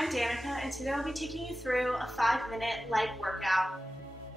I'm Danika and today I'll be taking you through a 5 minute leg workout.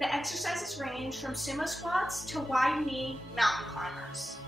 The exercises range from sumo squats to wide knee mountain climbers.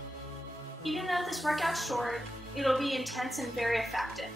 Even though this workout's short, it'll be intense and very effective.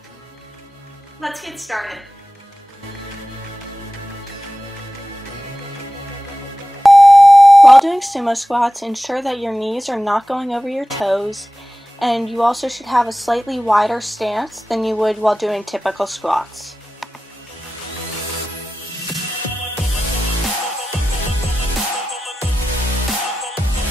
Let's get started. While doing sumo squats, ensure that your knees are not going over your toes and you also should have a slightly wider stance than you would while doing typical squats.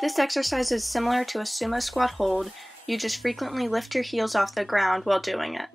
This exercise is similar to a sumo squat hold, you just frequently lift your heels off the ground while doing it.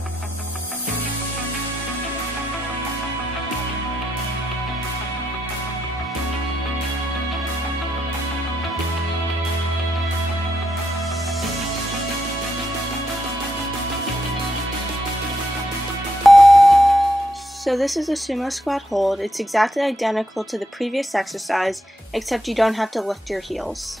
So this is a sumo squat hold. It's exactly identical to the previous exercise, except you don't have to lift your heels.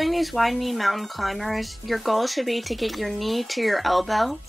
Doing these wide knee mountain climbers, your goal should be to get your knee to your elbow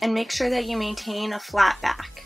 and make sure that you maintain a flat back.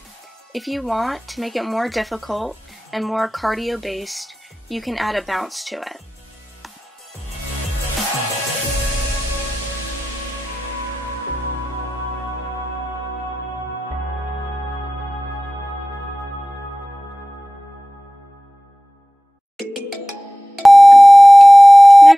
If you want to make it more difficult and more cardio based, you can add a bounce to it.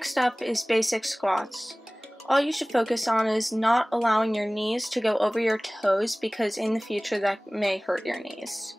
Next up is basic squats. All you should focus on is not allowing your knees to go over your toes because in the future that may hurt your knees.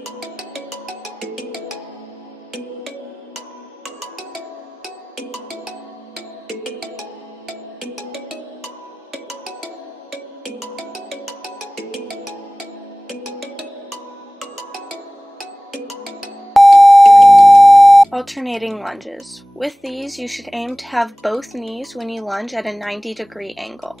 Alternating lunges. With these, you should aim to have both knees when you lunge at a 90 degree angle.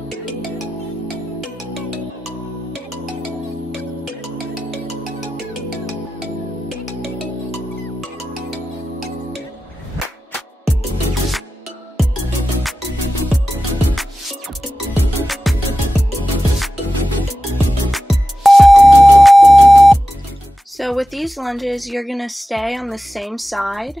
So with these lunges, you're to stay on the same side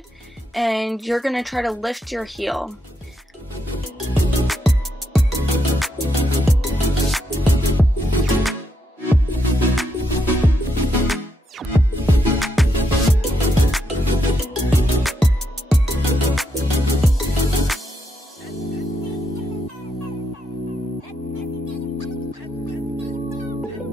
and you're to try to lift your heel.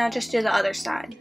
Now just do the other side.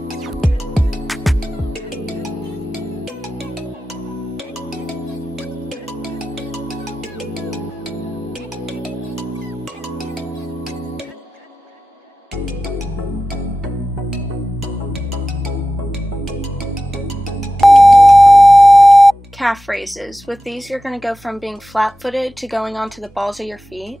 Calf raises. With these, you're going to go from being flat footed to going onto the balls of your feet.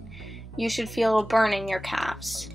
You should feel a burn in your calves.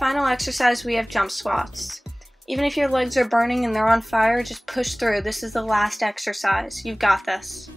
Final exercise, we have jump squats. Even if your legs are burning and they're on fire, just push through. This is the last exercise. You've got this.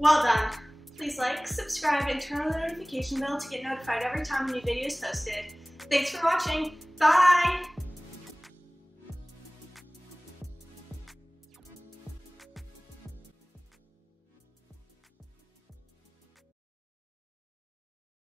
Well done. Please like, subscribe, and turn on the notification bell to get notified every time a new video is posted. Thanks for watching. Bye!